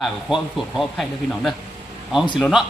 ปาขอสวดขออภัยด้วยพี่น้องเด้อเอาสิโลเนาะ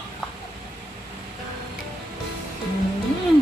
อืม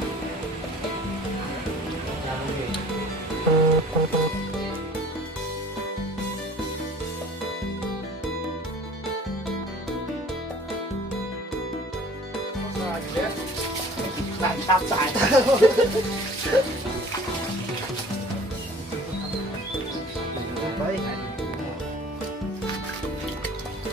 สายตามสาย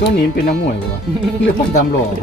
ตัวนี้มันเป็นน้ำมวยวะหรือมันดำหล่อวะ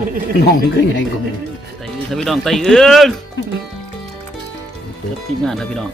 น้องมันขึ้นใหญ่กว่าไตอื้อครับพี่น้องไตอื้อเปิดทีมงานครับพี่น้อง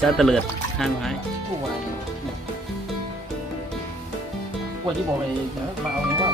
ซาเตลิดห้างไม้ผู้วายวันที่บอกเลยมาเอาเนี่ยว่า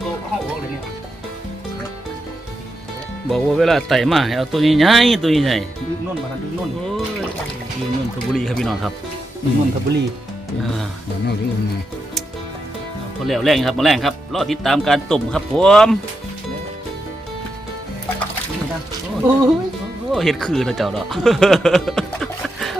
โอ้ห้องโอ้เลยเนี่ยบอกว่าเวลาไต่มาให้เอาตัวนี้ใหญ่ตัวนี้ใหญ่ดึงนุ่นมาดึงนุ่นโอ้ยอยู่นนทบุรีครับพี่น้องครับดึงนุ่นทับบุรีอ่าเดี๋ยวแม่ที่อื่นไง พอแล้วแรงครับมาแรงครับรอติดตามการตุ่มครับผมโอ้ยโอ้เห็ดคือนะเจ้าเนาะ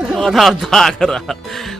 เขาทำตาขนาด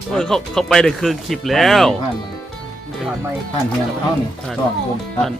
โอ้ยเขาเขาไปในคืนคลิปแล้วผ่านไม่ผ่านเฮียเอานี่ผ่านสองคนท่าน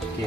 โอเค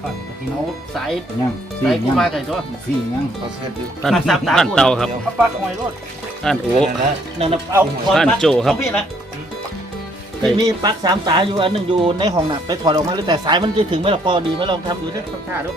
ผ่านทีโน้สายยังสายกูมาไก่ตัวสี่ยังท่านท่านเตาครับเอาปลั๊กหอยรถท่านโอ้นั่นนะเอาท่านโจ ครับพี่นะที่มีปลั๊กสามสายอยู่อันหนึ่งอยู่ในห้องน่ะไปถอดออกมาเลยแต่สายมันจะถึงไหมล่ะพอดีไหมลองทำดูสิต้องท่าดู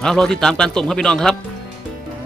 เอารอติดตามการตุ่มครับพี่น้องครับ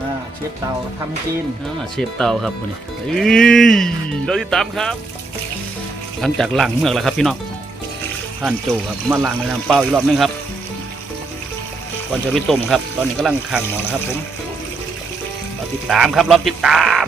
อ่าเชฟเตาทำจีนอ่าเชฟเตาครับวันนี้เอ้ยรอติดตามครับ หลังจากล้างเมือกแล้วครับพี่น้องท่านโจครับมาล้างในน้ำเปล่าอีกรอบหนึงครับก่อนจะไปต้มครับ ตอนนี้กำลังขังหมอนะครับ ผมรอติดตามครับรอติดตาม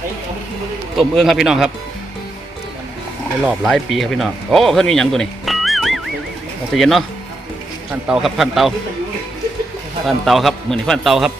ไอ้เอาไปกินเลยต้มเอื้องครับพี่น้องครับ ในรอบหลายปีครับพี่น้องโอ้เพิ่นมีหยังตัวนี้เราจะเย็นเนาะพันเตาครับพันเตาพันเตาครับมือนี้พันเตาครับ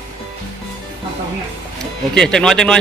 โอเคจังน้อยจังน้อย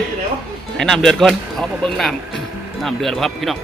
ให้น้ำเดือดก่อนเอามาเบิ่งน้ำน้ำเดือดครับพี่น้อง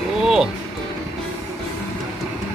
โอ้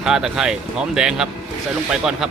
ข่าตะไคร้หอมแดงครับ ใส่ลงไปก่อนครับ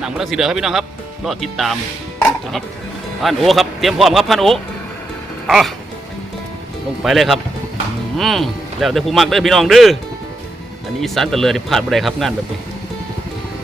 น้ำกำลังสีเดือดครับพี่น้องครับรอติดตามตัวนี้พันโอครับเตรียมพร้อมครับพันโออะ ลงไปเลยครับอืแล้วแต่ผู้มักเด้อพี่น้องเด้ออันนี้อีสานตะเลือที่ผ่านบ่ได้ครับงานแบบนี้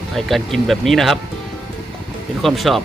ไปการกินแบบนี้นะครับ เป็นความชอบ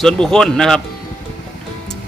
ส่วนบุคคลนะครับ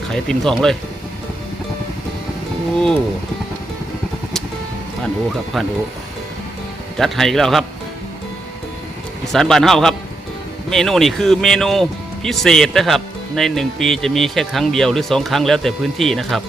ไข่ติมทองเลยโอ้พันโอครับพันโอจัดให้อีกแล้วครับ อีสานบานเฮาครับ เมนูนี่คือเมนูพิเศษนะครับ ในหนึ่งปีจะมีแค่ครั้งเดียวหรือสองครั้งแล้วแต่พื้นที่นะครับ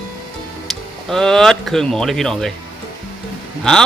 เอิดเครื่องหมอเลยพี่น้องเลยเอา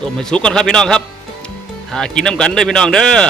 ต้มให้สุกก่อนครับพี่น้องครับหากินน้ำกันเด้วยพี่น้องเด้อ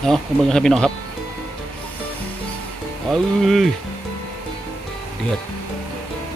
เอาเบิ่งครับพี่น้องครับเอ้ยเดือด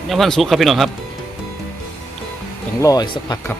ยังพันสุกครับพี่น้องครับต้องรออีกสักพักครับ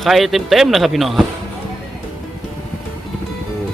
ไข่เต็มๆนะครับพี่น้องครับ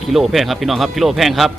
กิโลแพงครับพี่น้องครับกิโลแพงครับ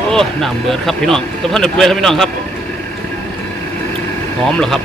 โอ้น้ำเดือดครับพี่น้องต้มท่านเดือดเปื่อยครับพี่น้องครับหอมเหรอครับ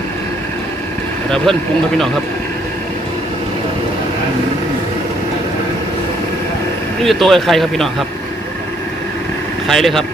แต่เพื่อนปรุงครับพี่น้องครับนี่คือตัวไข่ครับพี่น้องครับไข่เลยครับ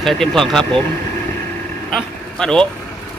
ไข่เต็มท้องครับผมอะป้าโด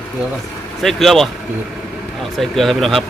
เกลือก็ใส่เกลือบ่จืดเอาใส่เกลือครับพี่น้องครับ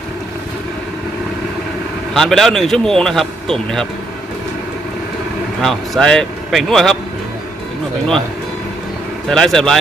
ผ่านไปแล้วหนึ่งชั่วโมงนะครับ ตุ่มนะครับเอาใส่แป้งนวดครับแป้งนวดแป้งนวดใส่หลายแสบหลาย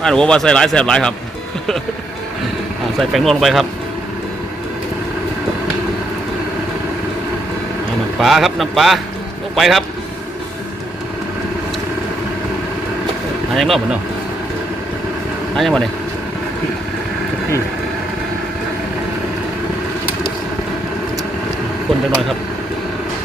อ่านบอกว่าใส่หลายแสบหลายครับเอาใส่แป้งนวดลงไปครับเอาน้ำปลาครับน้ำปลาลงไปครับอันยังนอกเหมือนเนาะอันยังบ่เนี่ย พี่ คน จังหน่อยครับ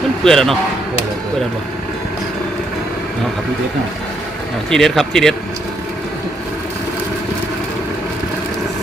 มันเปื่อยแล้วเนาะโอ้โหเปื่อยแล้วบ่เอาครับพี่เด็กนะเอาที่เด็ดครับที่เด็ด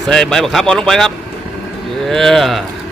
ใส่ใบบักครับเอาลงไปครับเย้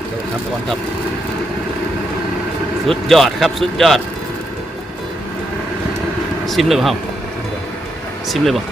ใส่บักครับก่อนครับ สุดยอดครับสุดยอด ซิมเลยบ่เฮาซิมเลยบ่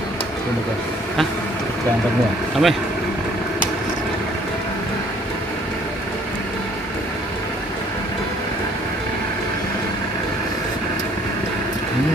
เดี๋ยวมันก็ฮะแกงกับเนื้อเอาไหม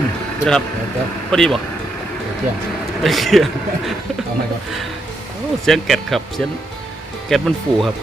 ม นี่นะครับเดี๋ยวเดี๋ยวพอดีบ่เดี๋ยวเที่ยงไปเคียงเอาไหมครับโอ้เสียงแกดครับ เสียงแกดมันฟูครับ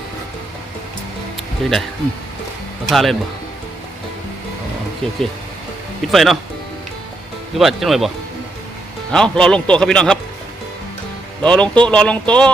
เจ๊ได้อืมราคาเล่นบ่อ๋อโอเคโอเคปิดไฟเนาะหรือว่าจะหน่อยบ่เอารอลงโต๊ะครับพี่น้องครับ รอลงโต๊ะรอลงโต๊ะ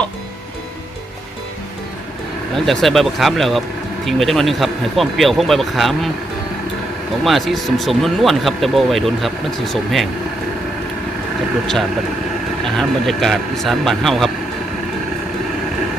หลังจากใส่ใบมะขามแล้วครับทิ้งไว้จังหน่อยหนึงครับให้ความเปรี้ยวของใบมะขาม ออกมาสีสมๆนวลๆครับ แต่บ่ไว้โดนครับ มันสีสมแห้งกับรสชาติอาหารบรรยากาศอีสานบ้านเฮาครับ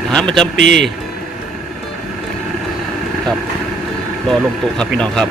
อาหารประจำปี ครับรอลงต๊ะครับพี่น้องครับ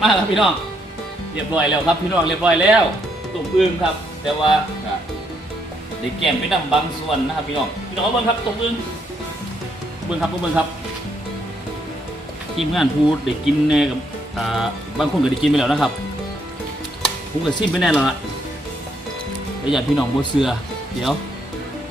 มาครับพี่น้องเรียบร้อยแล้วครับพี่น้องเรียบร้อยแล้วตุ่มอึ่งครับ แต่ว่าได้แกมไปนำบางส่วนนะครับพี่น้องพี่น้องเบิ่งครับตุ่มอึ่งเบิ่งครับเบิ่งครับ ทีมงานพูดได้กินแน่กับอ่าบางคนก็ได้กินไปแล้วนะครับ ผมก็ซิมไปแน่แล้วล่ะแล้วอยากพี่น้องบ่เสือเดี๋ยว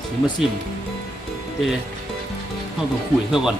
สิมาซิมเต้ต้องขุยเท่าก่อน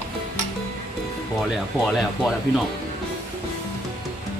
พอแล้วพอแล้วพอแล้วพี่น้อง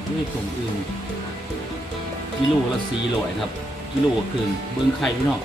นี่ผมอึงกิโลละสี่ร้อยครับ กิโลครึ่งเบิ้งไข่พี่น้อง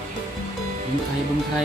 เบิ้งไข่เบิ้งไข่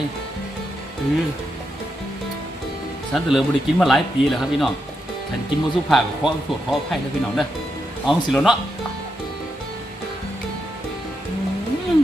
เออสันเตลิมบริกินมาหลายปีแล้วครับพี่น้อง ฉันกินมาสุภาพกับขอโทษขออภัยนะพี่น้องเด้อเอาสิแล้วเนาะอืม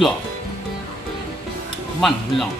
หยอกมันพี่น้อง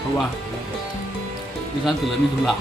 เพราะว่าดิฉันตื่นแล้วมีธุระ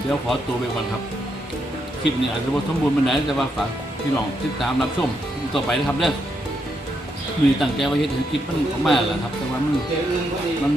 เดี๋ยวขอตัวไปก่อนครับ คลิปนี้อาจจะบ่สมบูรณ์เป็นไหนแต่ว่าฝากพี่น้องติดตามรับชมต่อไปนะครับเด้อมีตั้งใจไว้เฮ็ดให้คลิปมันออกมาแล้วครับ แต่ว่ามันมัน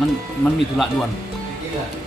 มันมันมีธุระด่วน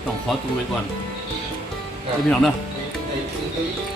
ต้องขอตัวไปก่อนเดี๋ยวพี่น้องเด้อ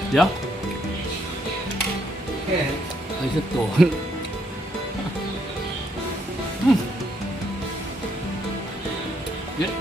เดี๋ยวไปสักตัวเนี่ย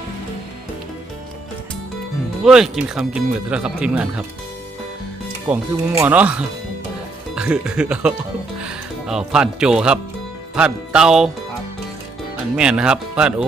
เว้ยกินคำกินเหมือนแล้วครับทีมงานครับ กล่องคือมัวๆเนาะเอาผ่านโจครับผ่านเตาอันแม่นนะครับผ่านโอ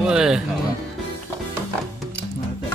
โอ้ย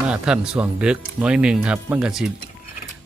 มาท่านส่วงดึกน้อยหนึ่งครับ มันกันสิ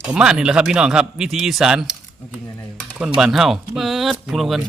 ประมาณนี้แหละครับพี่น้องครับ วิถีอีสานกินยังไงคนบ้านเฮาเบิดพูดกัน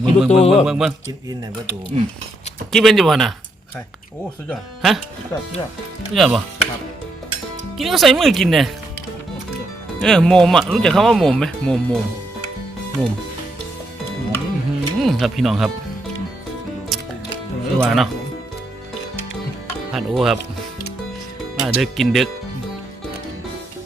เบิ่งเบิ่งเบิ่งเบิ่งเบิ่งเบิ่งกินอินในประตูกี่เป็นอยู่บ่น่ะใครโอ้สุดยอดฮะสุดยอดสุดยอดรู้จักบ่ครับกินก็ใส่มือกินเนี่ย เออโมมอะรู้จักคำว่าโมมไหมโมมโมมโมมอื้อหือครับพี่น้องครับคือว่าเนาะพันโอครับ มาเด็กกินเด็ก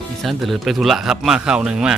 อีสานตะเลิดไปธุระครับมาข้าวหนึ่งมา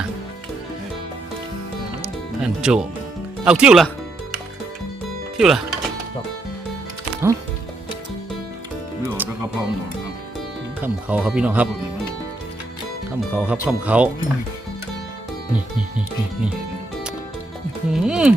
ท่านโจเอาเที่ยวละเที่ยวละวิวแล้วก็พร้อมหมดครับ ข้ามเขาครับพี่น้องครับ ข้ามเขาครับข้ามเขา นี่นี่นี่นี่นี่อื้อหือ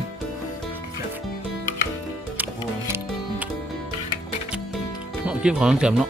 เนาะคิดของแจ่มเนาะ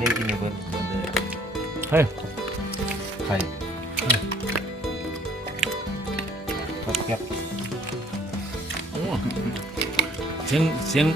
ได้กินในเบิร์ดเบิร์ดเลยเฮ้ยไข่ครับแก๊บโอ้เสียงเสียง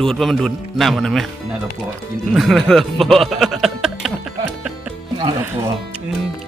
ดูดว่ามันดูดน้ำมันไหมน่าจะปวดกินอิน น่าจะปวด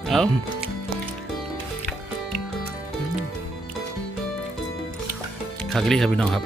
เอาคากรีครับพี่น้องครับ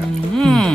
อืม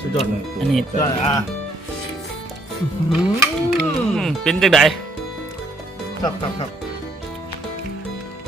สุดยอดเลยอันนี้ก็อะอืมเป็นจังไดครับครับครับ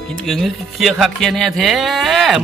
กินอึ่งเคลียร์คักเคลียร์แน่แท้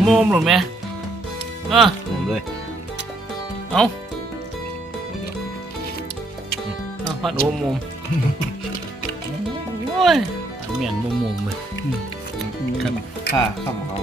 โมมหรือไหมเอะผมเลย เอา พัดโอมโมมโอ้ยอันเมียนโมมโมมเลยครับค่าข้ามเขา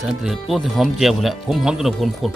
สารเตือนโอ้แต่หอมเจียวหมดแล้วผมหอมตัวหนึ่งคนคน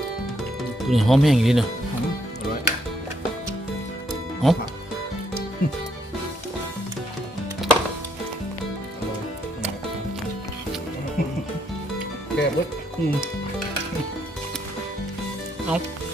ตัวนี้หอมแห้งอย่างนี้เนาะอร่อยเอาแก้บึ้เอา